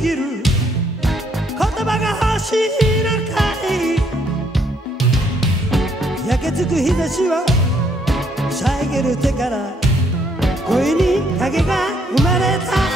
ぎる。言葉が欲しいのかい。焼けつく日差しは。遮る手から。恋に影が生まれた。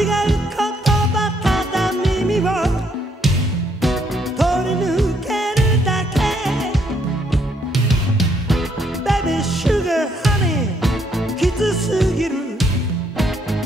違う言葉から耳を通り抜けるだけ。ベビッシ sugar きつすぎる。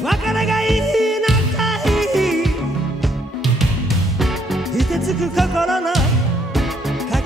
別れがいいのいい。凍てつく心のか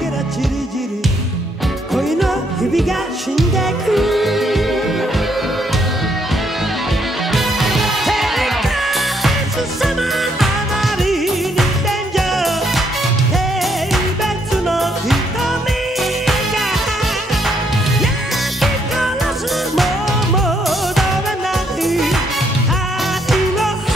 けらじりじり。恋の日々が死んで